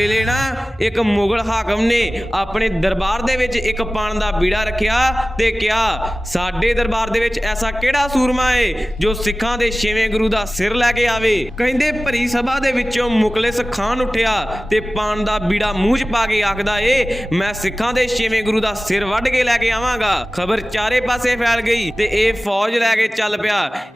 ਵੇਲੇ ਨਾ ਇੱਕ ਮੁਗਲ ਹਾਕਮ ਨੇ ਆਪਣੇ ਦਰਬਾਰ ਦੇ ਵਿੱਚ ਇੱਕ ਪਾਣ ਦਾ ਬੀੜਾ ਰੱਖਿਆ ਤੇ ਕਿਹਾ, ਸਾਡੇ ਦਰਬਾਰ ਦੇ ਵਿੱਚ ਐਸਾ ਕਿਹੜਾ ਸੂਰਮਾ ਏ ਜੋ ਸਿੱਖਾਂ ਦੇ ਛੇਵੇਂ ਗੁਰੂ ਦਾ ਸਿਰ ਲੈ ਕੇ ਆਵੇ? ਕਹਿੰਦੇ ਭਰੀ ਸਭਾ ਦੇ ਵਿੱਚੋਂ ਮੁਕਲਿਸ ਖਾਨ ਉੱਠਿਆ ਤੇ ਪਾਣ ਦਾ ਬੀੜਾ ਮੂੰਹ 'ਚ ਪਾ ਕੇ ਆਖਦਾ ਏ, ਮੈਂ ਸਿੱਖਾਂ ਦੇ ਛੇਵੇਂ ਗੁਰੂ ਦਾ ਸਿਰ ਵੱਢ ਕੇ ਲੈ ਕੇ ਆਵਾਂਗਾ। ਖਬਰ ਚਾਰੇ ਪਾਸੇ ਫੈਲ ਗਈ ਤੇ ਇਹ ਫੌਜ ਲੈ ਕੇ ਚੱਲ ਪਿਆ।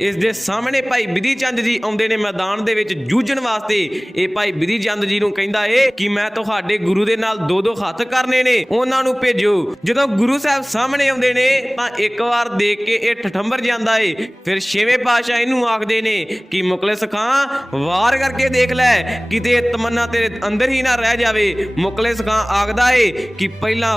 ਇਸ ਦੇ ਸਾਹਮਣੇ ਭਾਈ ਬਿਧੀ ਚੰਦ ਜੀ ਆਉਂਦੇ ਨੇ ਮੈਦਾਨ ਦੇ ਵਿੱਚ ਜੂਝਣ ਵਾਸਤੇ। ਇਹ ਭਾਈ ਬਿਧੀ ਚੰਦ ਜੀ ਨੂੰ ਕਹਿੰਦਾ ਏ ਕਿ ਮੈਂ ਤੁਹਾਡੇ ਗੁਰੂ ਦੇ ਨਾਲ ਦੋ ਦੋ ਹੱਥ ਕਰਨੇ ਨੇ, ਉਹਨਾਂ ਨੂੰ ਭੇਜੋ। ਜਦੋਂ ਗੁਰੂ ਸਾਹਿਬ ਸਾਹਮਣੇ ਆਉਂਦੇ ਨੇ, ਤਾਂ ਇੱਕ ਵਾਰ ਦੇਖ ਕੇ ਇਹ ਠਠੰਬਰ ਜਾਂਦਾ ਏ। ਫਿਰ ਛੇਵੇਂ ਪਾਤਸ਼ਾਹ ਇਹਨੂੰ ਆਖਦੇ ਨੇ ਕਿ ਮੁਕਲਿਸ ਖਾਂ, ਵਾਰ ਕਰਕੇ ਦੇਖ ਲੈ, ਕਿਤੇ ਤਮੰਨਾ ਤੇਰੇ ਅੰਦਰ ਹੀ ਨਾ ਰਹਿ ਜਾਵੇ। ਮੁਕਲਿਸ ਖਾਂ ਆਖਦਾ ਏ ਕਿ ਪਹਿਲਾ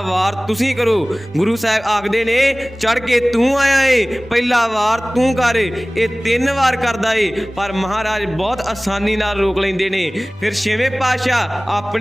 ਵਾਰ ਤੁਸੀਂ ਕਰੋ। ਗੁਰੂ ਸਾਹਿਬ ਆਖਦੇ ਨੇ ਚੜ ਕੇ ਤੂੰ ਆਇਆ ਏ, ਪਹਿਲਾ ਵਾਰ ਤੂੰ ਕਰ। ਇਹ ਤਿੰਨ ਵਾਰ ਕਰਦਾ ਏ, ਪਰ ਮਹਾਰਾਜ ਬਹੁਤ ਆਸਾਨੀ ਨਾਲ ਰੋਕ ਲੈਂਦੇ ਨੇ। ਫਿਰ ਛੇਵੇਂ ਪਾਤਸ਼ਾਹ